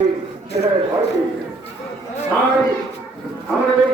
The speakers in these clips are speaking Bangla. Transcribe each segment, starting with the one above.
ভয় আমাদের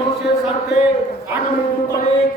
মানুষের স্বার্থে আগামী দু তারিখ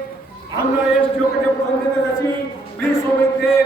আমরা এসডিও কেটে প্রধান দিতে যাচ্ছি বীর শ্রমিকদের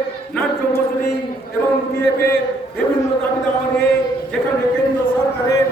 মজুরি এবং পিএফের বিভিন্ন দাবি দাওয়া নিয়ে যেখানে কেন্দ্র সরকারের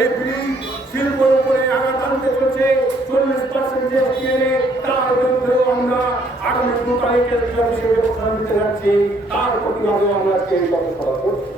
এই ব্রিজ শিল্পের উপরে আঘাত আনতে চলছে, চল্লিশ পার্সেন্ট যে এনে তার বিরুদ্ধেও আমরা আগামী দু তারিখে হিসেবে প্রধান দিতে যাচ্ছি, তার প্রতিবাদে আমরা আজকে এই কর্মশালা করছি।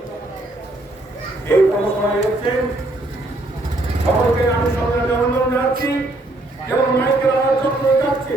এই কর্মশালায় এসেছেন সকলকে আমি সরকারের অভিনন্দন জানাচ্ছি এবং মাইকের আওয়াজ চক্র যাচ্ছে।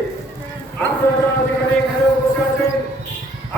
আপনারা যেখানে এখানে বসে আছেন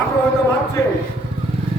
আপনারা হয়তো ভাবছেন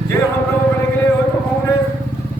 যে আমরা ওখানে গেলে হয়তো কংগ্রেস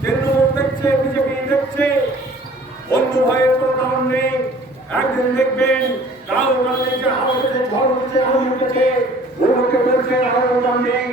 তৃণমূল দেখছে বিজেপি দেখছে বন্ধু ভাইয়ের কোনো কারণ নেই। একদিন দেখবেন রাহুল গান্ধী যে উঠেছে ঝড় উঠেছে আলু উঠেছে ওগুলোকে বলছে গান্ধী নেই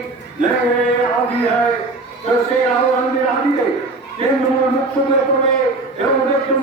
আদি হয় তো সেই গান্ধীর আদিতে তৃণমূল মুক্ত করে এবং দেখুন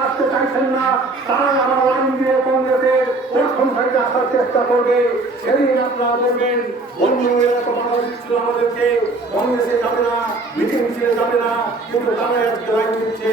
আসতে চাইছেন না তারা আমার লাইন দিয়ে কংগ্রেসের প্রথম সারিতে আসার চেষ্টা করবে। সেদিন আপনারা বলবেন বন্ধু তো বাধা আমাদেরকে কংগ্রেসে যাবে না মিটিং ছিল যাবে না কিন্তু তারা আজকে লাইন দিচ্ছে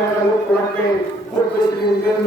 আপনারা লক্ষ্য রাখবেন দিন দেন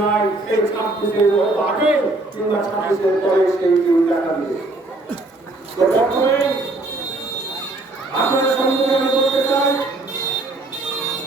দিন বলতে চাই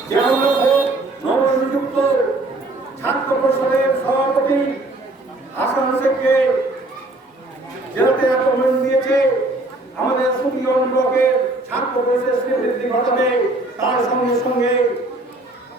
যে আমরা ভোট নবনিযুক্ত ছাত্র পরিষদের সভাপতি হাসান শেখকে জেলাতে অ্যাপয়েন্টমেন্ট দিয়েছে আমাদের ব্লকের ছাত্র পরিষদের শ্রীবৃদ্ধি ঘটাবে, তার সঙ্গে সঙ্গে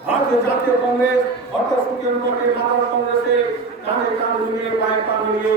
ভারতীয় জাতীয় কংগ্রেস অর্থাৎ সুপিয়ন ব্লকের মাদার কংগ্রেসে কানে কান মিলিয়ে, পায়ে পা মিলিয়ে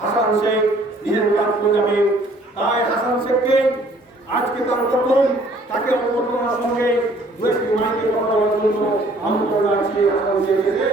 হাসান শেখ নিজের কাজ করে যাবে। তাই হাসান শেখকে আজকে তার প্রথম, তাকে অবর্তমার সঙ্গে দু একটি মাইকে কথা বলার জন্য আমন্ত্রণ আছে হাসান শেখকে।